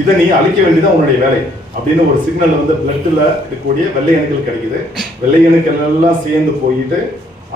இதை நீ அழிக்க வேண்டியதான் உன்னுடைய வேலை. அப்படின்னு ஒரு சிக்னல் வந்து பிளட்டில் இருக்கக்கூடிய வெள்ளை அணுக்கள் கிடைக்குது. வெள்ளை அணுக்கள் எல்லாம் சேர்ந்து போயிட்டு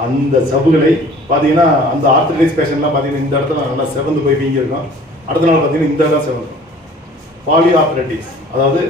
அந்த சவ்வுகளை பார்த்தீங்கன்னா அந்த ஆர்த்தரைஸ் பேஷன்லாம் பார்த்தீங்கன்னா இந்த இடத்துல நல்லா செவந்து போய் வீங்கியிருக்கோம். அடுத்த நாள் பார்த்தீங்கன்னா இந்த இடம் செவந்து பாலி ஆர்த்தரைட்டிஸ் அதாவது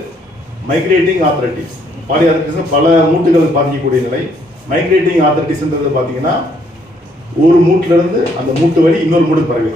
மைக்ரேட்டிங் ஆர்த்தரைட்டிஸ் பாலி ஆர்த்தரைட்டிஸ் பல மூட்டுகள் பாதிக்கக்கூடிய நிலை. மைக்ரேட்டிங் ஆர்த்தரைட்டிஸ்ன்றது பார்த்தீங்கன்னா ஒரு மூட்டிலேருந்து அந்த மூட்டு வழி இன்னொரு மூட்டுக்கு பரவி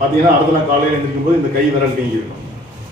பார்த்தீங்கன்னா அடுத்த நாள் காலையில் எழுந்திருக்கும் போது இந்த கை விரல் டீங்கிருக்கும்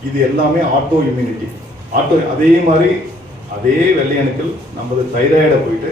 இது எல்லாமே ஆட்டோ இம்யூனிட்டி ஆட்டோ அதே மாதிரி அதே வெள்ளையணுக்கள் நமது தைராய்டை போயிட்டு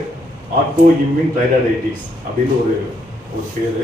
ஆட்டோ இம்யூன் தைராய்டைட்டிஸ் அப்படின்னு ஒரு ஒரு பேர்.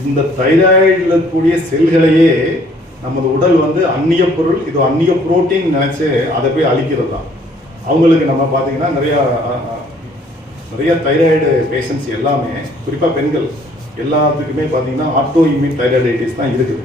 இந்த தைராய்டில் இருக்கக்கூடிய செல்களையே நமது உடல் வந்து அந்நிய பொருள் இது அந்நிய புரோட்டீன் நினச்சி அதை போய் அழிக்கிறது தான் அவங்களுக்கு நம்ம பார்த்தீங்கன்னா நிறையா நிறையா நிறைய தைராய்டு பேஷண்ட்ஸ் எல்லாமே குறிப்பாக பெண்கள் எல்லாத்துக்குமே பார்த்தீங்கன்னா ஆட்டோ இம்யூன் தைராய்டைட்டிஸ் தான் இருக்குது.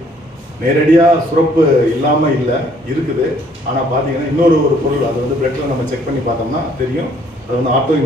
நேரடியாக சுரப்பு இல்லாமல் இல்லை இருக்குது. ஆனால் பார்த்தீங்கன்னா இன்னொரு ஒரு பொருள் அது வந்து பிளட்டில் நம்ம செக் பண்ணி பார்த்தோம்னா தெரியும். அது வந்து ஆட்டோ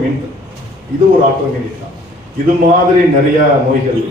இது ஒரு ஆட்டோ தான். இது மாதிரி நிறையா நோய்கள்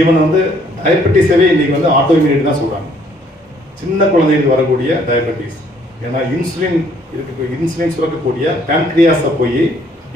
ஈவன் வந்து டயபெட்டிஸவே இன்னைக்கு வந்து ஆட்டோ தான் சொல்கிறாங்க சின்ன குழந்தைகளுக்கு வரக்கூடிய டயபெட்டிஸ் ஏன்னா இன்சுலின் இருக்க இன்சுலின் சுரக்கக்கூடிய பேன்க்ரியாஸை போய்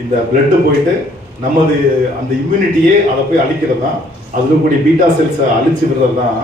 இந்த பிளட்டு போயிட்டு நமது அந்த இம்யூனிட்டியே அதை போய் அழிக்கிறது தான் அதில் கூடிய பீட்டா செல்ஸை அழிச்சு விடுறது தான்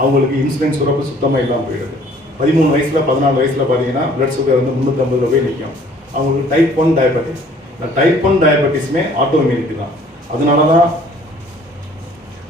அவங்களுக்கு இன்சுலின் சுரப்பு சுத்தமாக இல்லாமல் போயிடுது. பதிமூணு வயசில் பதினாலு வயசில் பார்த்தீங்கன்னா பிளட் சுகர் வந்து முந்நூற்றம்பது போய் நிற்கும் அவங்களுக்கு டைப் ஒன் டயபெட்டிஸ் இந்த டைப் ஒன் டயபெட்டிஸுமே ஆட்டோ இம்யூனிட்டி தான். அதனால தான்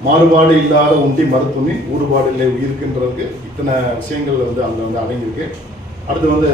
மாறுபாடு இல்லாத உண்டி மருத்துவமே ஊறுபாடு இல்லை உயிருக்குன்றதுக்கு இத்தனை விஷயங்கள் வந்து அதில் வந்து அடங்கியிருக்கு. அடுத்து வந்து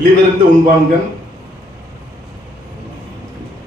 இழிவிருந்து உண்பான்கண்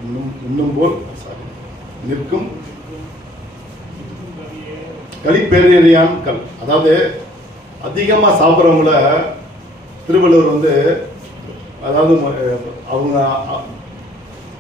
இன்னும் இன்னும் போல் சாரி நிற்கும் களிப்பேரியறியான் கல். அதாவது அதிகமாக சாப்பிட்றவங்கள திருவள்ளுவர் வந்து அதாவது அவங்க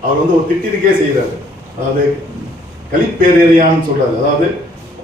அவர் வந்து ஒரு திட்டிருக்கே செய்கிறாரு அதாவது களிப்பேரியறியான்னு சொல்கிறார் அதாவது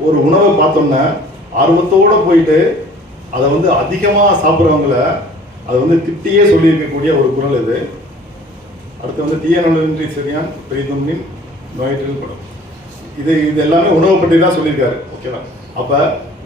ஒரு உணவை பார்த்தோம்னா ஆர்வத்தோட போயிட்டு அதை வந்து அதிகமாக சாப்பிட்றவங்கள அதை வந்து திட்டியே சொல்லியிருக்கக்கூடிய ஒரு குரல் இது. அடுத்து வந்து தீயநலின்றி சரியான் பெரிதும்னின் நோயிற்றில் படம். இது இது எல்லாமே உணவை பற்றி தான் சொல்லியிருக்காரு. ஓகேவா? அப்போ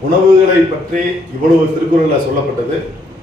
உணவுகளை பற்றி இவ்வளவு திருக்குறளில் சொல்லப்பட்டது.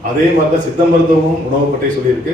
அதே மாதிரி தான் சித்த மருத்துவமும் உணவு பற்றி சொல்லியிருக்கு.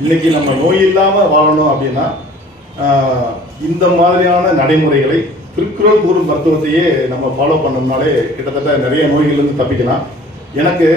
இன்னைக்கு நம்ம நோய் இல்லாமல் வாழணும் அப்படின்னா இந்த மாதிரியான நடைமுறைகளை திருக்குறள் கூறும் மருத்துவத்தையே நம்ம ஃபாலோ பண்ணோம்னாலே கிட்டத்தட்ட நிறைய நோய்கள்லேருந்து தப்பிக்கலாம். எனக்கு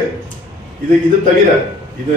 இது இது தவிர இது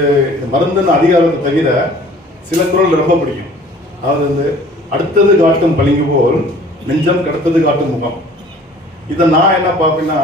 மருந்துன்னு அதிகாரத்தை தவிர சில குரல் ரொம்ப பிடிக்கும். அதாவது வந்து அடுத்தது காட்டும் பளிங்கு போல் நெஞ்சம் கடத்தது காட்டும் முகம். இதை நான் என்ன பார்ப்பேன்னா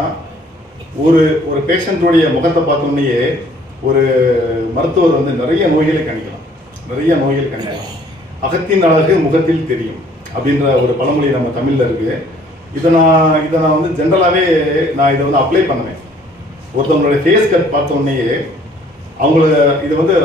ஒரு ஒரு பேஷண்ட்டுடைய முகத்தை பார்த்தோன்னே ஒரு மருத்துவர் வந்து நிறைய நோய்களை கணிக்கலாம். நிறைய நோய்கள் கணிக்கலாம். அகத்தின் அழகு முகத்தில் தெரியும் அப்படின்ற ஒரு பழமொழி நம்ம தமிழில் இருக்குது இதை நான் இதை நான் வந்து ஜென்ரலாகவே நான் இதை வந்து அப்ளை பண்ணுவேன். ஒருத்தவங்களுடைய ஃபேஸ் கட் பார்த்த உடனேயே அவங்கள இது வந்து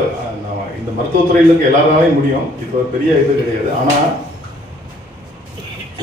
நான் இந்த மருத்துவத்துறையில் இருக்க எல்லாராலையும் முடியும். இது ஒரு பெரிய இது கிடையாது. ஆனால்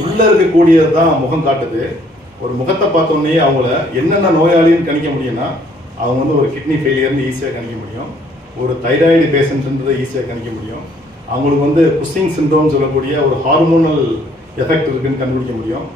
உள்ளே இருக்கக்கூடியது தான் முகம் காட்டுது. ஒரு முகத்தை பார்த்தோன்னே அவங்கள என்னென்ன நோயாளின்னு கணிக்க முடியும்னா அவங்க வந்து ஒரு கிட்னி ஃபெயிலியர்னு ஈஸியாக கணிக்க முடியும். ஒரு தைராய்டு பேஷண்ட்ன்றதை ஈஸியாக கணிக்க முடியும். அவங்களுக்கு வந்து புஸ்ஸிங் சிண்ட்ரோம் சொல்லக்கூடிய ஒரு ஹார்மோனல் எஃபெக்ட் இருக்குன்னு கண்டுபிடிக்க முடியும்.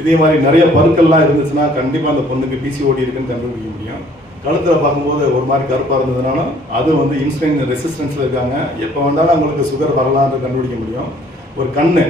இதே மாதிரி நிறைய பருக்கள்லாம் இருந்துச்சுன்னா கண்டிப்பாக அந்த பொண்ணுக்கு பிசிஓடி இருக்குன்னு கண்டுபிடிக்க முடியும். கழுத்தில் பார்க்கும்போது ஒரு மாதிரி கருப்பாக இருந்ததுனாலும் அது வந்து இன்சுலின் ரெசிஸ்டன்ஸில் இருக்காங்க. எப்போ வேண்டாலும் அவங்களுக்கு சுகர் வரலான்னு கண்டுபிடிக்க முடியும். ஒரு கண்ணு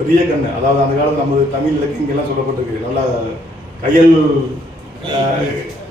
பெரிய கண்ணு. அதாவது அந்த காலத்தில் நம்ம தமிழ் இலக்கியங்கள்லாம் சொல்லப்பட்டிருக்கு. நல்லா கையல்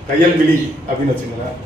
கையல் விழி அப்படின்னு வச்சுங்களேன்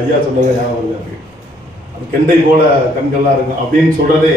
ஐயா சொன்னது ஞாபகம் வருது அது கெண்டை போல கண்கள்லாம் இருக்கும். அப்படின்னு சொல்றதே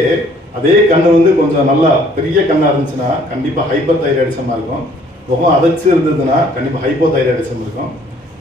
அதே கண் வந்து கொஞ்சம் நல்லா பெரிய கண்ணாக இருந்துச்சுன்னா கண்டிப்பாக ஹைப்பர் தைராய்டிசமாக இருக்கும். முகம் அதச்சு இருந்ததுன்னா கண்டிப்பாக ஹைப்போ தைராய்டிசம் இருக்கும்.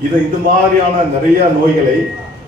இது இது மாதிரியான நிறைய நோய்களை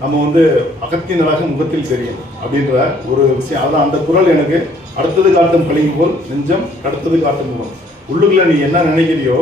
நம்ம வந்து அகத்தின் அழகு முகத்தில் தெரியும் அப்படின்ற ஒரு விஷயம். அதான் அந்த குரல் எனக்கு அடுத்தது காட்டும் பளிங்கு போல் நெஞ்சம் அடுத்தது காட்டும் முகம். உள்ளுக்குள்ள நீ என்ன நினைக்கிறியோ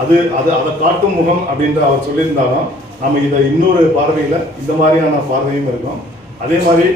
அது அது அதை காட்டும் முகம் அப்படின்ற அவர் சொல்லியிருந்தாலும் நம்ம இதை இன்னொரு பார்வையில் இந்த மாதிரியான பார்வையும் இருக்கும். அதே மாதிரி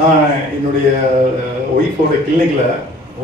நான் என்னுடைய ஒய்ஃபோட கிளினிக்கில்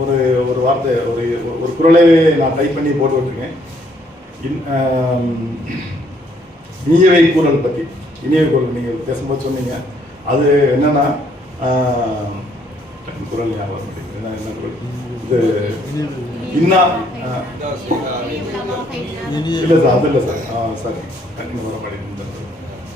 ஒரு ஒரு வார்த்தை ஒரு ஒரு குரலையே நான் டைப் பண்ணி போட்டு விட்டுருக்கேன். இன் இனியவை கூறல் பற்றி இனியவை கூறல் நீங்கள் பேசும்போது சொன்னீங்க. அது என்னென்னா குரல் ஞாபகம். என்ன குரல்? இது இன்னா? இல்லை சார் அது இல்லை சார். ஆ சாரி.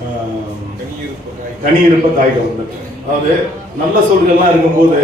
ஆம், கனி இருப்ப காய் கவர்ந்தல் அதாவது நல்ல சொல்கள்லாம் இருக்கும்போது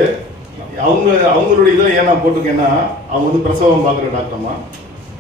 அவங்க அவங்களுடைய இதில் ஏன் நான் போட்டிருக்கேன்னா அவங்க வந்து பிரசவம் பார்க்குற டாக்டர்மா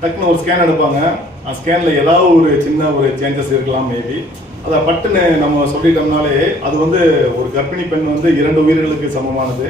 டக்குன்னு ஒரு ஸ்கேன் எடுப்பாங்க. அந்த ஸ்கேனில் ஏதாவது ஒரு சின்ன ஒரு சேஞ்சஸ் இருக்கலாம் மேபி அதை பட்டுன்னு நம்ம சொல்லிட்டோம்னாலே அது வந்து ஒரு கர்ப்பிணி பெண் வந்து இரண்டு உயிர்களுக்கு சமமானது.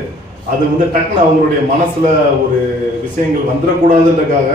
அது வந்து டக்குன்னு அவங்களுடைய மனசில் ஒரு விஷயங்கள் வந்துடக்கூடாதுன்றக்காக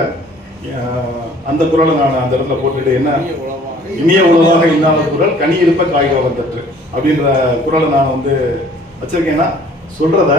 அந்த குரலை நான் அந்த இடத்துல போட்டுட்டு என்ன இனிய உணவாக இல்லாத குரல் கனி இருப்ப காய்க வந்தற்று அப்படின்ற குரலை நான் வந்து வச்சிருக்கேன்னா சொல்கிறத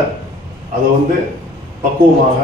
அதை வந்து பக்குவமாக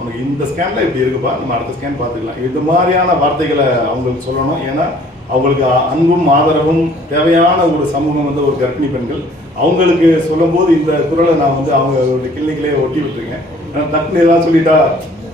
உனக்கு இந்த ஸ்கேனில் இப்படி இருக்குப்பா நம்ம அடுத்த ஸ்கேன் பார்த்துக்கலாம். இந்த மாதிரியான வார்த்தைகளை அவங்களுக்கு சொல்லணும். ஏன்னா அவங்களுக்கு அன்பும் ஆதரவும் தேவையான ஒரு சமூகம் வந்து ஒரு கர்ப்பிணி பெண்கள். அவங்களுக்கு சொல்லும்போது இந்த குரலை நான் வந்து அவங்களுடைய கிளினிக்லேயே ஒட்டி விட்டுருக்கேன். ஏன்னா டக்குன்னு ஏதாவது சொல்லிட்டா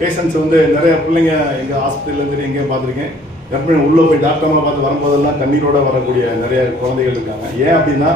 பேஷண்ட்ஸ் வந்து நிறைய பிள்ளைங்க எங்கள் ஹாஸ்பிட்டலில் சரி எங்கேயும் பார்த்துருக்கேன். கர்ப்பிணி உள்ளே போய் டாக்டர்மா பார்த்து வரும்போதெல்லாம் கண்ணீரோட வரக்கூடிய நிறைய குழந்தைகள் இருக்காங்க. ஏன் அப்படின்னா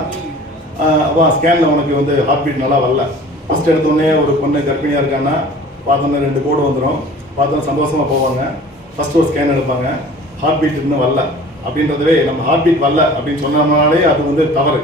அவன் ஸ்கேனில் உனக்கு வந்து ஹார்ட் பீட் நல்லா வரல. ஃபஸ்ட் எடுத்தோடனே ஒரு பொண்ணு கர்ப்பிணியாக இருக்கான்னா பார்த்தோன்னே ரெண்டு கோடு வந்துடும் பார்த்தோன்னா சந்தோஷமாக போவாங்க. ஃபஸ்ட் ஒரு ஸ்கேன் எடுப்பாங்க. ஹார்ட் பீட் இன்னும் வரல. அப்படின்றதவே நம்ம ஹார்ட்பீட் வரல அப்படின்னு சொன்னோம்னாலே அது வந்து தவறு.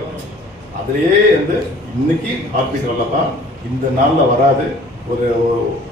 அதுலேயே வந்து இன்னைக்கு ஹார்ட்பீட் வரலப்பா. இந்த நாளில் வராது. ஒரு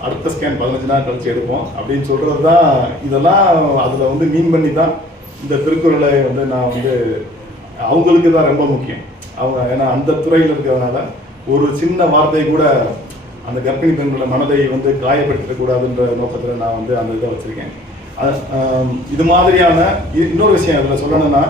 அடுத்த ஸ்கேன் பதினஞ்சு நாள் கழிச்சு எடுப்போம் அப்படின்னு சொல்கிறது தான் இதெல்லாம் அதில் வந்து மீன் பண்ணி தான் இந்த திருக்குறளை வந்து நான் வந்து அவங்களுக்கு தான் ரொம்ப முக்கியம். அவங்க ஏன்னா அந்த துறையில் இருக்கிறதுனால ஒரு சின்ன வார்த்தை கூட அந்த கர்ப்பிணி பெண்களோட மனதை வந்து காயப்படுத்திடக்கூடாதுன்ற நோக்கத்தில் நான் வந்து அந்த இதை வச்சுருக்கேன். இது மாதிரியான இன்னொரு விஷயம் அதில் சொல்லணும்னா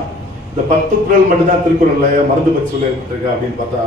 இந்த பத்து குறள் மட்டும்தான் திருக்குறளில் மருந்து பற்றி சொல்லப்பட்டிருக்கு அப்படின்னு பார்த்தா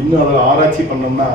இன்னும் அதில் ஆராய்ச்சி பண்ணோம்னா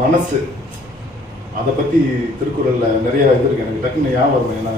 மனசு. அதை பற்றி திருக்குறளில் நிறைய இது இருக்கு. எனக்கு டக்குன்னு ஞாபகம் வரும் ஏன்னா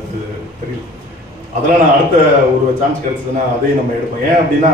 அது தெரியல. அதெல்லாம் நான் அடுத்த ஒரு சான்ஸ் கிடைச்சதுன்னா அதையும் நம்ம எடுப்போம். ஏன் அப்படின்னா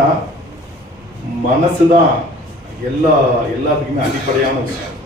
மனசு தான் எல்லா எல்லாத்துக்குமே அடிப்படையான விஷயம்.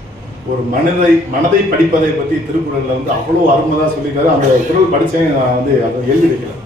ஒரு மனதை மனதை படிப்பதை பற்றி திருக்குறளில் வந்து அவ்வளோ அருமையாக சொல்லியிருக்காரு. அந்த குரல் படித்தேன் நான் வந்து அதை எழுதி வைக்கிறேன்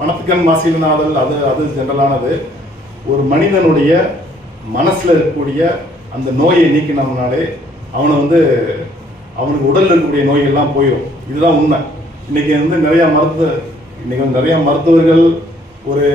மனத்துக்கண் மாசிலனாதல் அது அது ஜென்ரலானது. ஒரு மனிதனுடைய மனசில் இருக்கக்கூடிய அந்த நோயை நீக்கினோம்னாலே அவனை வந்து அவனுக்கு உடலில் இருக்கக்கூடிய நோய்கள்லாம் போயிடும் இதுதான் உண்மை. இன்னைக்கு வந்து நிறையா மருத்துவ இன்றைக்கி வந்து நிறையா மருத்துவர்கள் ஒரு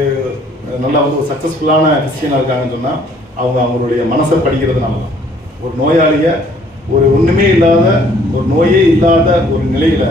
நல்லா வந்து ஒரு சக்ஸஸ்ஃபுல்லான விஷயம் இருக்காங்கன்னு சொன்னால் அவங்க அவங்களுடைய மனசை படிக்கிறதுனால தான் ஒரு நோயாளியை ஒரு ஒன்றுமே இல்லாத ஒரு நோயே இல்லாத ஒரு நிலையில்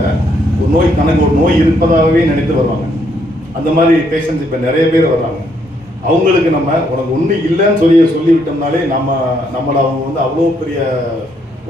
ஒரு நோய் தனக்கு ஒரு நோய் இருப்பதாகவே நினைத்து வருவாங்க. அந்த மாதிரி பேஷண்ட்ஸ் இப்போ நிறைய பேர் வர்றாங்க. அவங்களுக்கு நம்ம உனக்கு ஒன்றும் இல்லைன்னு சொல்லி சொல்லிவிட்டோம்னாலே நம்ம நம்மளை அவங்க வந்து அவ்வளோ பெரிய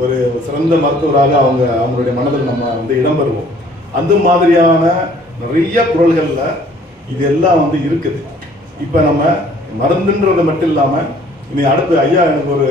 ஒரு சிறந்த மருத்துவராக அவங்க அவங்களுடைய மனதில் நம்ம வந்து இடம் பெறுவோம். அந்த மாதிரியான நிறைய குரல்களில் இது எல்லாம் வந்து இருக்குது. இப்போ நம்ம மருந்துன்றது மட்டும் இல்லாமல் இனி அடுத்து ஐயா எனக்கு ஒரு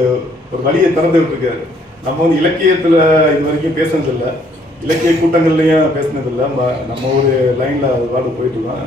ஒரு வழியை திறந்து விட்டுருக்காரு. நம்ம வந்து இலக்கியத்தில் இது வரைக்கும் பேசுனதில்லை. இலக்கிய கூட்டங்கள்லையும் பேசினதில்லை. ம- நம்ம ஒரு லைனில் அது பாட்டு போயிட்டு இருக்கோம்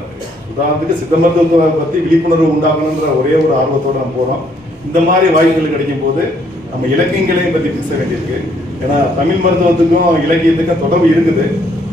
உதாரணத்துக்கு சித்த மருத்துவத்தை பற்றி விழிப்புணர்வு உண்டாகணுன்ற ஒரே ஒரு ஆர்வத்தோடு நம்ம போகிறோம் இந்த மாதிரி வாய்ப்புகள் கிடைக்கும் போது நம்ம இலக்கியங்களையும் பற்றி பேச வேண்டியிருக்கு. ஏன்னா தமிழ் மருத்துவத்துக்கும் இலக்கியத்துக்கும் தொடர்பு இருக்குது.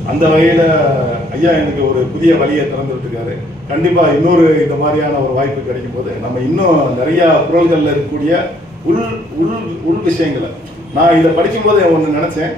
அந்த வகையில் ஐயா எனக்கு ஒரு புதிய வழியை திறந்து விட்டுருக்காரு கண்டிப்பாக இன்னொரு இந்த மாதிரியான ஒரு வாய்ப்பு கிடைக்கும் போது நம்ம இன்னும் நிறைய குரல்களில் இருக்கக்கூடிய உள் உள் உள் விஷயங்களை நான் இதை படிக்கும்போது ஒன்று நினச்சேன்.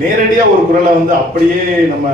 நேரடியாக ஒரு குரலை வந்து அப்படியே நம்ம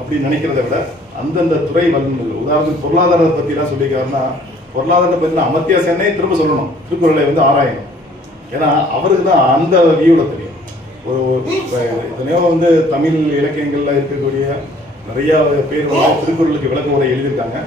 அப்படி நினைக்கிறத விட அந்தந்த துறை வல்லுநர்கள் உதாரணத்துக்கு பொருளாதாரத்தை பற்றிலாம் சொல்லியிருக்காருன்னா பொருளாதாரத்தை பற்றின அமர்த்தியா சென்னை திரும்ப சொல்லணும். திருக்குறளை வந்து ஆராயணும். ஏன்னா அவருக்கு தான் அந்த வியூவில் தெரியும். ஒரு ஒரு எத்தனையோ வந்து தமிழ் இலக்கியங்கள்ல இருக்கக்கூடிய நிறைய பேர் வந்து திருக்குறளுக்கு விளக்க உரை எழுதியிருக்காங்க.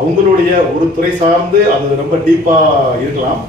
அவங்களுடைய ஒரு துறை சார்ந்து அது ரொம்ப டீப்பாக இருக்கலாம்.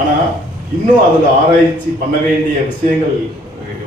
ஆனால் இன்னும் அதில் ஆராய்ச்சி பண்ண வேண்டிய விஷயங்கள்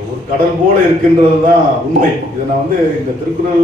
ஒரு கடல் போல இருக்கின்றது தான் உண்மை. இதை நான் வந்து இந்த திருக்குறள்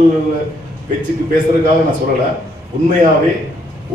பேச்சுக்கு பேசுறதுக்காக நான் சொல்லலை. உண்மையாகவே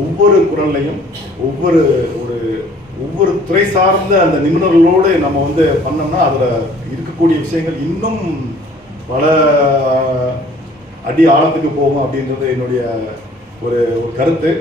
ஒவ்வொரு குரல்லையும் ஒவ்வொரு ஒரு ஒவ்வொரு துறை சார்ந்த அந்த நிபுணர்களோடு நம்ம வந்து பண்ணோம்னா அதில் இருக்கக்கூடிய விஷயங்கள் இன்னும் பல அடி ஆழத்துக்கு போகும் அப்படின்றது என்னுடைய ஒரு ஒரு கருத்து.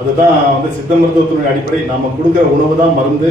அதுதான் வந்து சித்த மருத்துவத்தினுடைய அடிப்படை. நம்ம கொடுக்குற உணவு தான் மருந்து.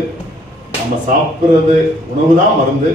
நம்ம சாப்பிட்றது உணவு தான் மருந்து.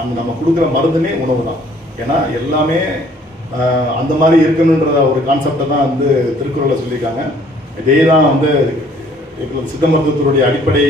அந்த நம்ம கொடுக்குற மருந்துமே உணவு தான். ஏன்னா எல்லாமே அந்த மாதிரி இருக்கணுன்ற ஒரு கான்செப்டை தான் வந்து திருக்குறளில் சொல்லியிருக்காங்க. இதே தான் வந்து இப்போ சித்த மருத்துவத்தினுடைய அடிப்படை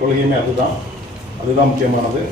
கொள்கையுமே அதுதான். அதுதான் முக்கியமானது.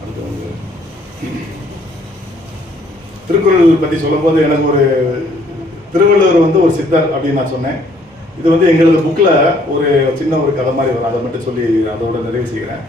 அடுத்து வந்து திருக்குறள் பற்றி சொல்லும்போது எனக்கு ஒரு திருவள்ளுவர் வந்து ஒரு சித்தர் அப்படின்னு நான் சொன்னேன். இது வந்து எங்களது புக்கில் ஒரு சின்ன ஒரு கதை மாதிரி வரும். அதை மட்டும் சொல்லி அதோட நிறைவு செய்கிறேன்.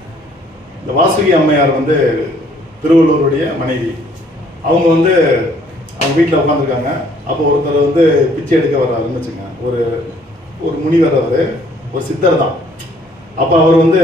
இந்த வாசுகி அம்மையார் வந்து திருவள்ளுவருடைய மனைவி. அவங்க வந்து அவங்க வீட்டில் உட்காந்துருக்காங்க அப்போ ஒருத்தர் வந்து பிச்சை எடுக்க வர்றாருன்னு வச்சுங்க ஒரு ஒரு முனிவர் அவர் ஒரு சித்தர் தான். அப்போ அவர் வந்து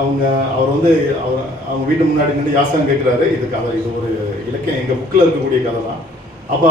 அவங்க அவர் வந்து அவர் அவங்க வீட்டு முன்னாடி நின்று யாசகம் கேட்குறாரு. இது கதை இது ஒரு இலக்கியம். எங்கள் புக்கில் இருக்கக்கூடிய கதை தான். அப்போ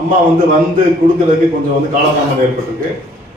அம்மா வந்து வந்து கொடுக்கறதுக்கு கொஞ்சம் வந்து காலதாமதம் ஏற்பட்டிருக்கு.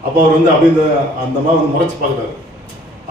அப்போ அவர் வந்து அப்படி இந்த அந்த அம்மா வந்து முறைச்சு பார்க்குறாரு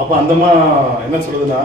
அப்போ அந்த அம்மா என்ன சொல்லுதுன்னா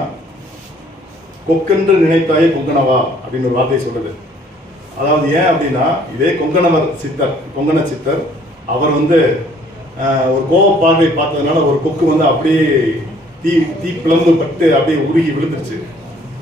கொக்கென்று நினைத்தாயே கொங்கணவா அப்படின்னு ஒரு வார்த்தையை சொல்லுது அதாவது ஏன் அப்படின்னா இதே கொங்கணவர் சித்தர் கொங்கண சித்தர் அவர் வந்து ஒரு கோவ பார்வை பார்த்ததுனால ஒரு கொக்கு வந்து அப்படியே தீ தீ பிளம்பு பட்டு அப்படியே உருகி விழுந்துருச்சு.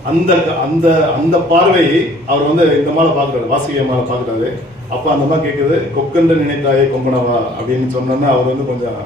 அந்த அந்த அந்த பார்வையை அவர் வந்து இந்த மாலை பார்க்குறாரு வாசிக பார்க்குறாரு. அப்போ அந்த மாதிரி கேட்குது கொக்கன்று நினைத்தாயே கொங்கணவா அப்படின்னு சொன்னோன்னா அவர் வந்து கொஞ்சம்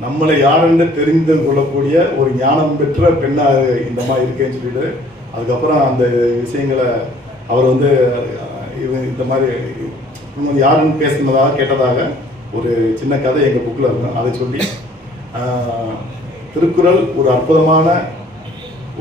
நம்மளை யாருன்னு தெரிந்து கொள்ளக்கூடிய ஒரு ஞானம் பெற்ற பெண்ணாக இந்த மாதிரி இருக்கேன்னு சொல்லிட்டு அதுக்கப்புறம் அந்த விஷயங்களை அவர் வந்து அஹ், இவன் இந்த மாதிரி இவங்க யாருன்னு பேசுனதாக கேட்டதாக ஒரு சின்ன கதை எங்கள் புக்கில் இருக்கும். அதை சொல்லி திருக்குறள் ஒரு அற்புதமான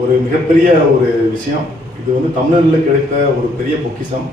ஒரு மிகப்பெரிய ஒரு விஷயம். இது வந்து தமிழரில் கிடைத்த ஒரு பெரிய பொக்கிஷம்.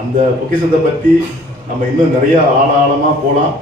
அந்த பொக்கிஷத்தை பற்றி நம்ம இன்னும் நிறைய ஆழ ஆழமாக போகலாம்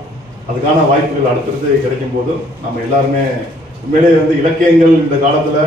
அதுக்கான வாய்ப்புகள் அடுத்தடுத்து கிடைக்கும் போது நம்ம எல்லாருமே உண்மையிலே வந்து இலக்கியங்கள் இந்த காலத்தில்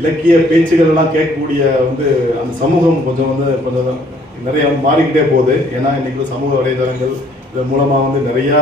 இலக்கிய பேச்சுகள் எல்லாம் கேட்கக்கூடிய வந்து அந்த சமூகம் கொஞ்சம் வந்து கொஞ்சம் நிறைய வந்து மாறிக்கிட்டே போகுது. ஏன்னா இன்னைக்கு சமூக வலைதளங்கள் இதன் மூலமாக வந்து நிறையா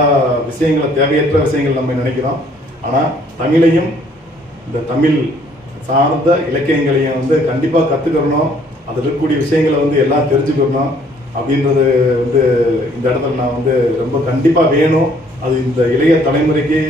விஷயங்களை தேவையற்ற விஷயங்கள் நம்ம நினைக்கிறோம். ஆனால் தமிழையும் இந்த தமிழ் சார்ந்த இலக்கியங்களையும் வந்து கண்டிப்பாக கற்றுக்கிறணும் அதில் இருக்கக்கூடிய விஷயங்களை வந்து எல்லாம் தெரிஞ்சுக்கிறணும் அப்படின்றது வந்து இந்த இடத்துல நான் வந்து ரொம்ப கண்டிப்பாக வேணும். அது இந்த இளைய தலைமுறைக்கு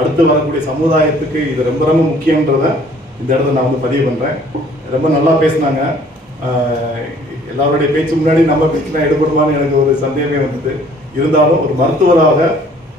அடுத்து வரக்கூடிய சமுதாயத்துக்கு இது ரொம்ப ரொம்ப முக்கியன்றத இந்த இடத்துல நான் வந்து பதிவு பண்ணுறேன் ரொம்ப நல்லா பேசினாங்க. எல்லாருடைய பேச்சு முன்னாடி நம்ம பேச்சுனா எடுபடுமான்னு எனக்கு ஒரு சந்தேகமே வந்தது. இருந்தாலும் ஒரு மருத்துவராக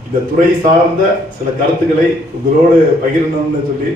இந்த துறை சார்ந்த சில கருத்துக்களை உங்களோடு பகிரணும்னு சொல்லி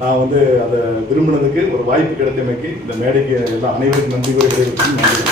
நான் வந்து அதை விரும்பினதுக்கு ஒரு வாய்ப்பு கிடைத்தமைக்கு இந்த மேடைக்கு எல்லாம் அனைவருக்கும் நன்றி கூறி நன்றி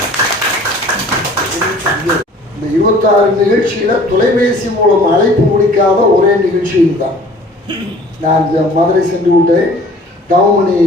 இந்த இருபத்தாறு நிகழ்ச்சியில தொலைபேசி மூலம் அழைப்பு முடிக்காத ஒரே நிகழ்ச்சி தான் நான் மதுரை சென்று விட்டேன். தவமணி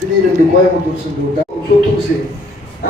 திடீரென்று கோயம்புத்தூர் சென்று விட்டேன் சொத்துக்கு சரி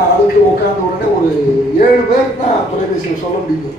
அதுக்கு உட்கார்ந்த உடனே ஒரு ஏழு பேர் தான் தொலைபேசியில் சொல்ல முடியுது.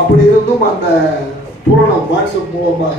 அப்படி இருந்தும் அந்த பூரணம் வாட்ஸ்அப் மூலமாக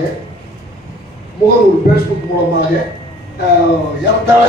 முகநூல் ஃபேஸ்புக் மூலமாக ஆஹ், ஏறத்தாழ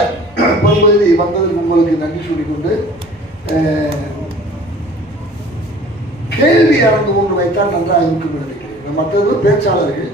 பல்வேறு வந்ததற்கு உங்களுக்கு நன்றி சொல்லிக்கொண்டு கேள்வி அறிந்து கொண்டு வைத்தால் நன்றாக இருக்கும் என்று நினைக்கிறேன். மற்றது பேச்சாளர்கள்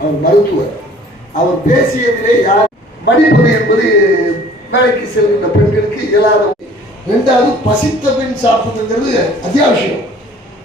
அவர் மருத்துவர் அவர் பேசியதிலே யார் மடிப்பது என்பது வேலைக்கு செல்கின்ற பெண்களுக்கு இயலாத ரெண்டாவது பசித்த பின் சாப்பிடுங்கிறது அத்தியாவசியம்.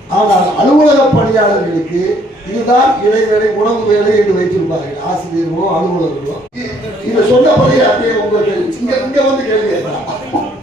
ஆனால் அலுவலக பணியாளர்களுக்கு இதுதான் இடைவேளை உணவு வேலை என்று வைத்திருப்பார்கள். ஆசிரியர்களோ அலுவலர்களோ. இ- இதை சொன்னபடி அப்படியே உங்களுக்கு இங்க இங்க வந்து கேள்வி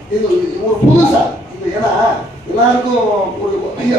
இது ஒரு புதுசா. இது ஏன்னா எல்லாருக்கும் ஒரு ஐயா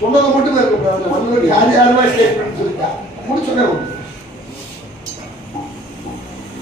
சொன்னது மட்டுமே இருக்கக்கூடாது வந்தவர்கள் யார் யாருமே ஸ்டேட்மெண்ட் சொல்லிட்டா முடிச்சுடனே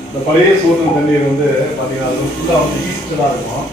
இந்த பழைய சோறு தண்ணீர் வந்து பார்த்தீங்கன்னா அது ஃபுல்லாக வந்து ஈஸ்ட் இருக்கும்.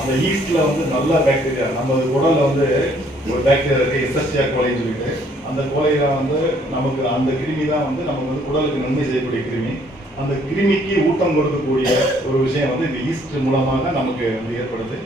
அந்த ஈஸ்ட்ல வந்து நல்ல பாக்டீரியா நம்ம உடலில் வந்து ஒரு பாக்டீரியா இருக்குது எஸ்எஸ்டியா கோலைன்னு சொல்லிட்டு அந்த கோலையில வந்து நமக்கு அந்த கிருமி தான் வந்து நமக்கு வந்து உடலுக்கு நன்மை செய்யக்கூடிய கிருமி. அந்த கிருமிக்கு ஊட்டம் கொடுக்கக்கூடிய ஒரு விஷயம் வந்து இந்த ஈஸ்ட் மூலமாக நமக்கு வந்து ஏற்படுது.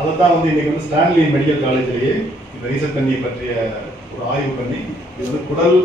அதை தான் வந்து இன்னைக்கு வந்து ஸ்டான்லி மெடிக்கல் காலேஜ்லேயே இந்த ரீசர் தண்ணியை பற்றிய ஒரு ஆய்வு பண்ணி இது வந்து குடல்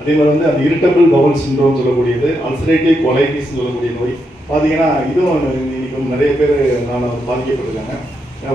அதே மாதிரி வந்து அந்த இரிட்டபிள் பவுல் சின்ரோம் சொல்லக்கூடியது அல்சரேட்டிவ் கொலைட்டிஸ் சொல்லக்கூடிய நோய். பார்த்தீங்கன்னா இதுவும் இன்னைக்கு வந்து நிறைய பேர் நான் பாதிக்கப்பட்டிருக்காங்க.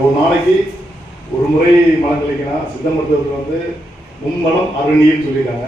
ஒரு நாளைக்கு ஒரு முறை மலம் கழிக்கினா சித்த மருத்துவத்தில் வந்து மும்மலம் அருநீர் சொல்லியிருக்காங்க.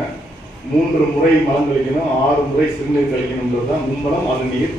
மூன்று முறை மலம் கழிக்கணும் ஆறு முறை சிறுநீர் கழிக்கணுன்றது தான் மும்மலம் அருநீர்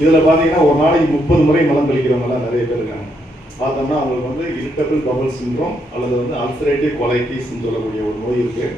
இதில் பார்த்தீங்கன்னா ஒரு நாளைக்கு முப்பது முறை மலம் கழிக்கிறவங்கலாம் நிறைய பேர் இருக்காங்க. பார்த்தோம்னா அவங்களுக்கு வந்து இரிட்டபிள் பபல் சிண்ட்ரோம் அல்லது வந்து அல்சரேட்டிவ் கொலைட்டிஸ்ன்னு சொல்லக்கூடிய ஒரு நோய் இருக்கு.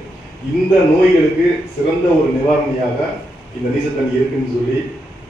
இந்த நோய்களுக்கு சிறந்த ஒரு நிவாரணியாக இந்த நீசத்தண்ணி இருக்குன்னு சொல்லி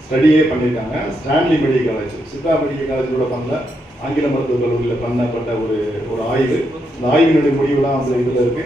ஸ்டடியே பண்ணியிருக்காங்க. Stanley medical college Siddha medical காலேஜோட பண்ணல. ஆங்கில மருத்துவக் கல்லூரியில் பண்ணப்பட்ட ஒரு ஒரு ஆய்வு. இந்த ஆய்வினுடைய முடிவுலாம் அந்த இதில் இருக்கு.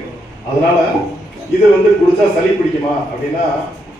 அதனால இது வந்து குடிச்சா சளி பிடிக்குமா? அப்படின்னா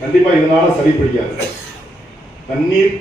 கண்டிப்பா இதனால சளி பிடிக்காது. தண்ணீர்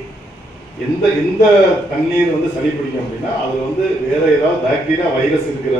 எந்த எந்த தண்ணீர் வந்து சளி பிடிக்கும் அப்படின்னா அதுல வந்து வேற ஏதாவது பாக்டீரியா வைரஸ் இருக்கிற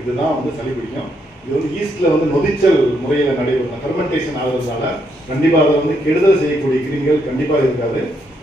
இதுதான் வந்து சளி பிடிக்கும். இது வந்து ஈஸ்ட்ல வந்து நொதிச்சல் முறையில நடைபெறும். ஃபெர்மெண்டேஷன் ஆகிறதுனால கண்டிப்பா அதை வந்து கெடுதல் செய்யக்கூடிய கிருமிகள் கண்டிப்பா இருக்காது.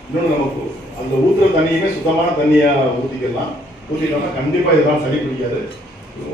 இன்னொன்று நமக்கு அந்த ஊற்றுற தண்ணியுமே சுத்தமான தண்ணியாக ஊற்றிக்கலாம் ஊத்திட்டோம்னா கண்டிப்பாக இதெல்லாம் சளி பிடிக்காது.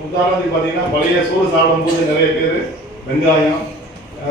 உதாரணத்துக்கு பார்த்தீங்கன்னா பழைய சோறு சாப்பிடும்போது நிறைய பேர் வெங்காயம்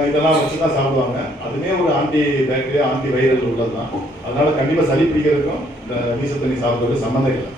இதெல்லாம் வச்சு தான் சாப்பிடுவாங்க. அதுவே ஒரு ஆன்டி பேக்டீரியா ஆன்டி வைரல் உள்ளது தான் அதனால கண்டிப்பாக சளி பிடிக்கிறதுக்கும் இந்த வீச தண்ணி சாப்பிட்றதுக்கு சம்மந்தம் இல்லை.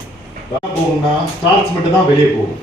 அதான் போகும்னா ஸ்டார்ச் மட்டும் தான் வெளியே போகும்.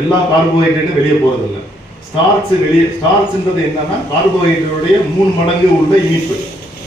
எல்லா கார்போஹைட்ரேட்டும் வெளியே போகிறதில்ல இல்லை ஸ்டார்ச் வெளியே ஸ்டார்ச்ன்றது என்னன்னா கார்போஹைட்ரேட்டுடைய மூணு மடங்கு உள்ள இனிப்பு.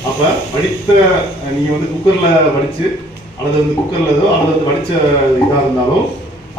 அப்ப வடித்த நீங்க வந்து குக்கர்ல வடிச்சு அல்லது வந்து குக்கர்ல ஏதோ அல்லது வந்து வடிச்ச இதா இருந்தாலும்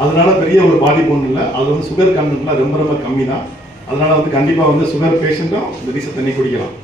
அதனால பெரிய ஒரு பாதிப்பு ஒன்றும் இல்லை. அது வந்து சுகர் கண்டென்ட்லாம் ரொம்ப ரொம்ப கம்மி தான் அதனால வந்து கண்டிப்பா வந்து சுகர் பேஷண்ட்டும் இந்த வீச தண்ணி குடிக்கலாம்.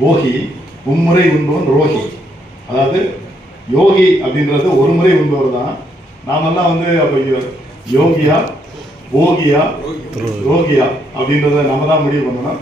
போகி மும்முறை உண்பவன் ரோஹி. அதாவது யோகி அப்படின்றது ஒரு முறை உண்பவர் தான். நாமெல்லாம் வந்து அப்போ யோகியா போகியா ரோகியா அப்படின்றத நம்ம தான் முடிவு பண்ணணும்.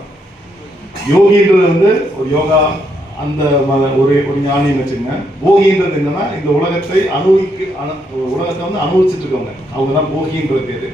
யோகின்றது வந்து ஒரு யோகா அந்த ம- ஒரு ஒரு ஞானின்னு வச்சுக்கோங்க. போகின்றது என்னன்னா இந்த உலகத்தை அனுபவிக்க அனு- உலகத்தை வந்து அனுபவிச்சுட்டு இருக்கவங்க. அவங்க தான் போகின்ற பேரு.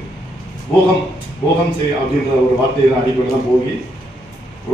போகம் போகம் செய் அப்படின்ற ஒரு வார்த்தையை தான் அடிப்படை தான் போகி.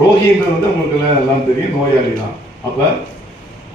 ரோகின்றது வந்து உங்களுக்கு எல்லாம் தெரியும் நோயாளி தான் அப்போ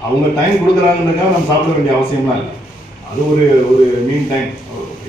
அவங்க டைம் கொடுக்குறாங்கன்றக்காக நம்ம சாப்பிட வேண்டிய அவசியம்லாம் இல்லை. அது ஒரு ஒரு மீன் டைம்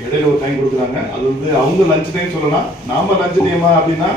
இடையில ஒரு டைம் கொடுக்குறாங்க. அது வந்து அவங்க லஞ்ச் டைம் சொல்லலாம். நாம லஞ்ச் டைமா அப்படின்னா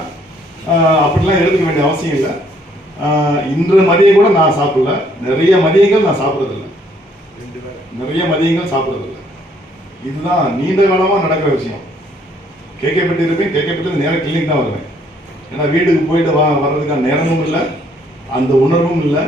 அப்படிலாம் எடுத்துக்க வேண்டிய அவசியம் இல்லை. இன்று மதியம் கூட நான் சாப்பிடல. நிறைய மதியங்கள் நான் சாப்பிட்றதில்ல. நிறைய மதியங்கள் சாப்பிட்றதில்ல. இதுதான் நீண்ட காலமாக நடக்கிற விஷயம். கேட்கப்பட்டு இருப்பேன். கேட்கப்பட்டு நேரம் கிளினிக் தான் வருவேன். ஏன்னா வீட்டுக்கு போயிட்டு வா வர்றதுக்கான நேரமும் இல்லை. அந்த உணர்வும் இல்லை.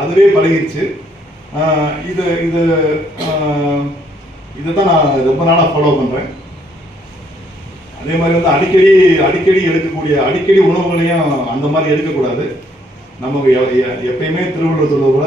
அதுவே பழகிடுச்சு இது இது இதை தான் நான் ரொம்ப நாளாக ஃபாலோ பண்ணுறேன் அதே மாதிரி வந்து அடிக்கடி அடிக்கடி எடுக்கக்கூடிய அடிக்கடி உணவுகளையும் அந்த மாதிரி எடுக்கக்கூடாது. நம்ம எ- எப்பயுமே திருவள்ளுவர் சொன்னது போல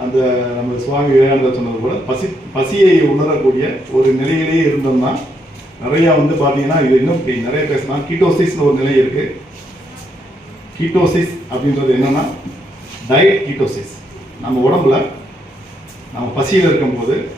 அந்த நம்ம சுவாமி விவேகானந்தர் சொன்னது போல பசி பசியை உணரக்கூடிய ஒரு நிலையிலேயே இருந்தோம்னா நிறைய வந்து பார்த்தீங்கன்னா இது இன்னும் நிறைய பேசலாம். கீட்டோசிஸ்னு ஒரு நிலை இருக்கு. கீட்டோசிஸ் அப்படின்றது என்னன்னா டயட் கீட்டோசிஸ் நம்ம உடம்புல நம்ம பசியில் இருக்கும்போது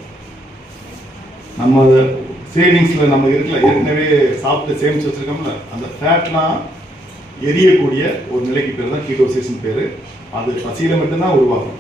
நம்ம சேவிங்ஸில் நம்ம இருக்குல்ல ஏற்கனவே சாப்பிட்டு சேமிச்சு வச்சிருக்கோம்ல. அந்த ஃபேட்லாம் எரியக்கூடிய ஒரு நிலைக்கு பேர் தான் கீட்டோசிஸ்னு பேர். அது பசியில் மட்டும்தான் உருவாகும்.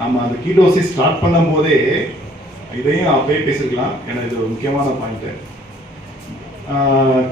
நம்ம அந்த கீட்டோசிஸ் ஸ்டார்ட் பண்ணும் போதே இதையும் அப்பயே பேசியிருக்கலாம் ஏன்னா இது ஒரு முக்கியமான பாயிண்ட்டு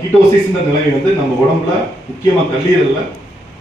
கீட்டோசிஸ்ன்ற நிலை வந்து நம்ம உடம்புல முக்கியமாக கல்லீரல்ல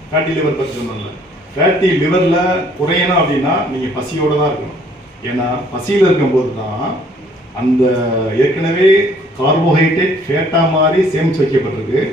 ஃபேட்டி லிவர் பற்றி சொன்னதில்ல ஃபேட்டி லிவரில் குறையணும் அப்படின்னா நீங்கள் பசியோடு தான் இருக்கணும். ஏன்னா பசியில் இருக்கும்போது தான் அந்த ஏற்கனவே கார்போஹைட்ரேட் ஃபேட்டாக மாதிரி சேமிச்சு வைக்கப்பட்டிருக்கு.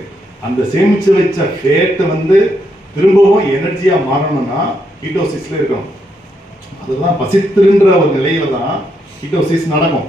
அந்த சேமிச்சு வச்ச ஃபேட்டை வந்து திரும்பவும் எனர்ஜியாக மாறணும்னா கீட்டோசிஸில் இருக்கணும். அதுதான் பசித்திருன்ற ஒரு நிலையில தான் கீட்டோசிஸ் நடக்கும்.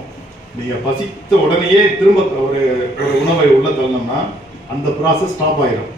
நீங்கள் பசித்த உடனேயே திரும்ப ஒரு ஒரு உணவை உள்ள தள்ளணும்னா அந்த ப்ராசஸ் ஸ்டாப் ஆயிடும்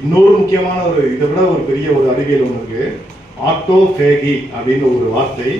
இன்னொரு முக்கியமான ஒரு இதை விட ஒரு பெரிய ஒரு அறிவியல் ஒன்று இருக்கு. ஆட்டோஃபேகி அப்படின்னு ஒரு வார்த்தை.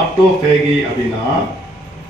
ஆட்டோஃபேகி அப்படின்னா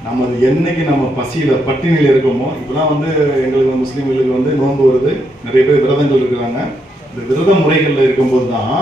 நம்ம என்னைக்கு நம்ம பசியில பட்டினியில் இருக்கோமோ இப்பெல்லாம் வந்து எங்களுக்கு முஸ்லீம்களுக்கு வந்து நோன்பு வருது. நிறைய பேர் விரதங்கள் இருக்கிறாங்க. இந்த விரத முறைகள்ல இருக்கும்போது தான்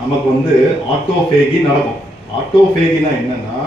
நமக்கு வந்து ஆட்டோஃபேகி நடக்கும். ஆட்டோஃபேகினா என்னன்னா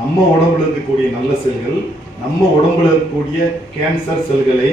நம்ம உடம்புல இருக்கக்கூடிய நல்ல செல்கள் நம்ம உடம்புல இருக்கக்கூடிய கேன்சர் செல்களை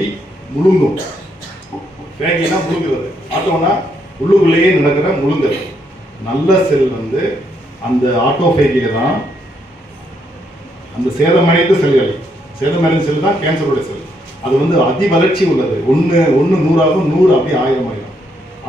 முழுங்கும். ஃபேகினா முழுங்குறது. ஆட்டோனா உள்ளுக்குள்ளேயே நடக்கிற முழுங்கல். நல்ல செல் வந்து அந்த ஆட்டோஃபேகில தான் அந்த சேதமடைந்த செல்கள். சேதமடைந்த செல் தான் கேன்சரோட செல். அது வந்து அதி வளர்ச்சி உள்ளது. ஒன்று ஒன்று நூறாகும் நூறு அப்படியே ஆயிரம் ஆயிரம்.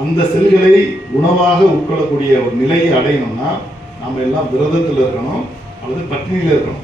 அந்த செல்களை உணவாக உட்கொள்ளக்கூடிய ஒரு நிலையை அடையணும்னா நம்ம எல்லாம் விரதத்தில் இருக்கணும் அல்லது பட்டினியில் இருக்கணும்.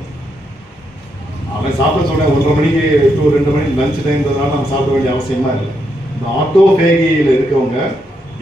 அவன் சாப்பிட சொன்ன ஒன்றரை மணிக்கு டூ ரெண்டு மணி லஞ்ச் டைம்ன்றதுனால நம்ம சாப்பிட வேண்டிய அவசியமாக இல்லை. இந்த ஆட்டோஃபேகியில் இருக்கவங்க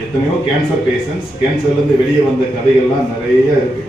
எத்தனையோ கேன்சர் பேஷண்ட்ஸ் கேன்சர்லேருந்து வெளியே வந்த கதைகள்லாம் நிறைய இருக்குது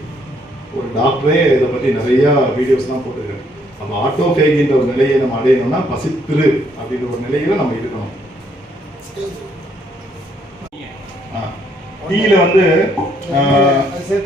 ஒரு டாக்டரே இதை பற்றி நிறையா வீடியோஸ்லாம் போட்டிருக்காரு. ஆட்டோ ஆட்டோஃபேகின்ற ஒரு நிலையை நம்ம அடையணும்னா பசித்திரு அப்படின்ற ஒரு நிலையில நம்ம இருக்கணும். டீல வந்து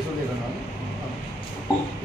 சொல்லிடுறேன் நான்.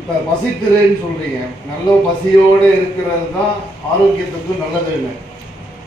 இப்போ பசித்திருன்னு சொல்றீங்க. நல்ல பசியோடு இருக்கிறது தான் ஆரோக்கியத்துக்கு நல்லதுன்னு.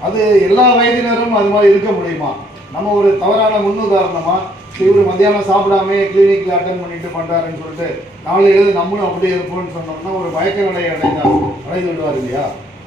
அது எல்லா வயதினரும் அது மாதிரி இருக்க முடியுமா? நம்ம ஒரு தவறான முன்னுதாரணமாக இவர் மத்தியானம் சாப்பிடாம கிளினிக்ல அட்டன் பண்ணிட்டு பண்றாருன்னு சொல்லிட்டு நாளையிலிருந்து நம்மளும் அப்படியே இருப்போம்னு சொன்னோம்னா ஒரு மயக்க நிலை அடைந்தார் அடைந்து விடுவார் இல்லையா?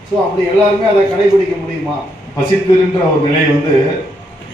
ஸோ அப்படி எல்லாருமே அதை கடைபிடிக்க முடியுமா? பசித்திருன்ற ஒரு நிலை வந்து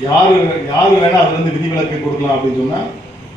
யாரு யாரு வேணா அதுல இருந்து விதிவிலக்கு கொடுக்கலாம் அப்படின்னு சொன்னா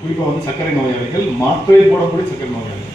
குறிப்பா வந்து சர்க்கரை நோயாளிகள் மாத்திரை போடக்கூடிய சர்க்கரை நோயாளிகள்.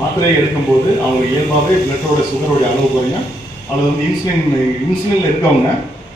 மாத்திரை எடுக்கும்போது அவங்க இயல்பாகவே பிளட்டோட சுகரோட அளவு குறையும். அல்லது வந்து இன்சுலின் இன்சுலின்ல இருக்கவங்க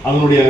அதனுடைய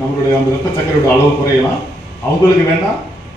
நம்மளுடைய அந்த ரத்த சர்க்கரையோட அளவு குறையலாம். அவங்களுக்கு வேணா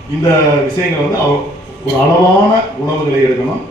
இந்த விஷயங்களை வந்து அவ- ஒரு அளவான உணவுகளை எடுக்கணும்.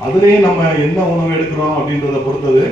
அதுலேயும் நம்ம என்ன உணவு எடுக்கிறோம் அப்படின்றத பொறுத்தது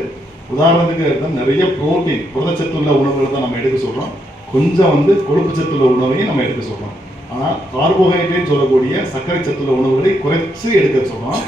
உதாரணத்துக்கு எடுத்தா நிறைய புரோட்டீன் புரதச்சத்துள்ள உணவுகளை தான் நம்ம எடுக்க சொல்கிறோம் கொஞ்சம் வந்து கொழுப்பு சத்துள்ள உணவையும் நம்ம எடுக்க சொல்கிறோம் ஆனால் கார்போஹைட்ரேட் சொல்லக்கூடிய சர்க்கரை சத்துள்ள உணவுகளை குறைச்சி எடுக்க சொல்கிறோம்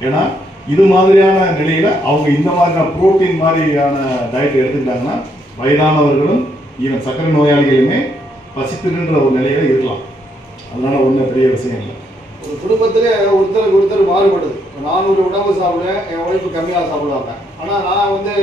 ஏன்னா இது மாதிரியான நிலையில் அவங்க இந்த மாதிரியான புரோட்டீன் மாதிரியான டயட் எடுத்துக்கிட்டாங்கன்னா வயதானவர்களும் ஈவன் சர்க்கரை நோயாளிகளுமே பசித்திருன்ற ஒரு நிலையில இருக்கலாம். அதனால ஒன்றும் பெரிய விஷயம் இல்லை. ஒரு குடும்பத்திலே ஒருத்தருக்கு ஒருத்தர் மாறுபடுது. இப்ப நான் ஒரு உணவு சாப்பிடுவேன் என் ஒய்ஃபு கம்மியாக சாப்பிடுவாங்க. ஆனால் நான் வந்து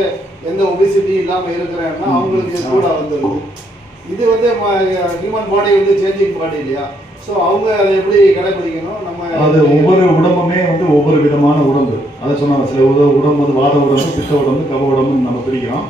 எந்த ஒபிசிட்டி இல்லாமல் இருக்கிறேன்னா அவங்களுக்கு கூட வந்துருது. இது வந்து ஹியூமன் பாடி வந்து சேஞ்சிங் பாடி இல்லையா? ஸோ அவங்க அதை எப்படி கடைபிடிக்கணும் நம்ம அது ஒவ்வொரு உடம்புமே வந்து ஒவ்வொரு விதமான உடம்பு. அதை சொன்னாங்க. சில உடம்பு வந்து வாத உடம்பு பித்த உடம்பு கப உடம்புன்னு நம்ம பிரிக்கிறோம்.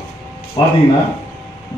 பார்த்தீங்கன்னா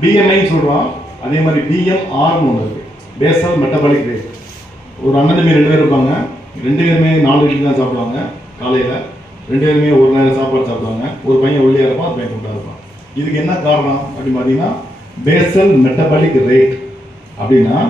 பிஎம்ஐ சொல்றோம். அதே மாதிரி பிஎம்ஆர்னு ஒன்று இருக்குது பேசல் மெட்டபாலிக் ரேட் ஒரு அண்ணன் தம்பி ரெண்டு பேர் இருப்பாங்க. ரெண்டு பேருமே நாலு இட்லி தான் சாப்பிடுவாங்க காலையில். ரெண்டு பேருமே ஒரு நேரம் சாப்பாடு சாப்பிடுவாங்க. ஒரு பையன் ஒல்லியாக இருப்பான் ஒரு பையன் குண்டா இருப்பான். இதுக்கு என்ன காரணம் அப்படின்னு பார்த்தீங்கன்னா பேசல் மெட்டபாலிக் ரேட் அப்படின்னா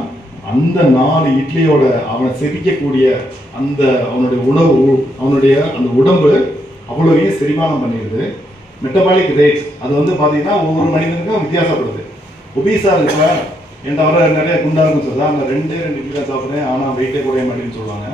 அந்த நாலு இட்லியோட அவனை செரிக்கக்கூடிய அந்த அவனுடைய உணவு உ- அவனுடைய அந்த உடம்பு அவ்வளோவையும் செரிமானம் பண்ணிடுது. மெட்டபாலிக் ரேட் அது வந்து பார்த்தீங்கன்னா ஒவ்வொரு மனிதனுக்கும் வித்தியாசப்படுது. ஒபீஸா இருக்கிற என்கிட்ட வர நிறைய குண்டா இருக்கும் சொல்லுது அந்த ரெண்டே ரெண்டு இட்லி தான் சாப்பிட்றேன். ஆனால் வெயிட்டே குறைய மாட்டேன்னு சொல்லுவாங்க.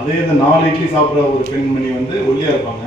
அதே இந்த நாலு இட்லி சாப்பிட்ற ஒரு பெண்மணி வந்து ஒல்லியா இருப்பாங்க.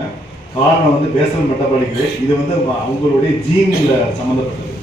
காரணம் வந்து பேசல் மெட்டபாலிக் ரேட் இது வந்து அவங்களுடைய ஜீனில் சம்மந்தப்பட்டது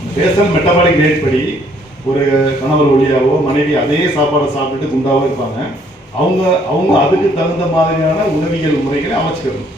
இந்த பேசல் மெட்டபாலிக் ரேட் படி ஒரு கணவர் ஒல்லியாவோ மனைவி அதே சாப்பாடை சாப்பிட்டுட்டு குண்டாவோ இருப்பாங்க. அவங்க அவங்க அதுக்கு தகுந்த மாதிரியான உதவிகள் முறைகளை அமைச்சுக்கணும்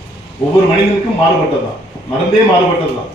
ஒவ்வொரு மனிதனுக்கும் மாறுபட்டது தான் மருந்தே மாறுபட்டது தான்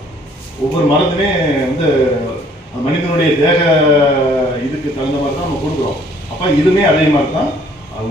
ஒவ்வொரு மருந்துமே வந்து மனிதனுடைய தேக இதுக்கு தகுந்த மாதிரி தான் நம்ம கொடுக்குறோம். அப்போ இதுவுமே அதே மாதிரி தான்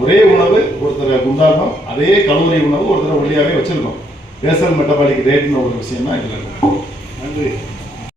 ஒரே உணவு ஒருத்தரை குண்டாகும் அதே கலோரி உணவு ஒருத்தரை வழியாகவே வச்சிருக்கோம் பேசல் மெட்டபாலிக் ரேட்னு ஒரு விஷயம் தான் இதில் இருக்கும் நன்றி.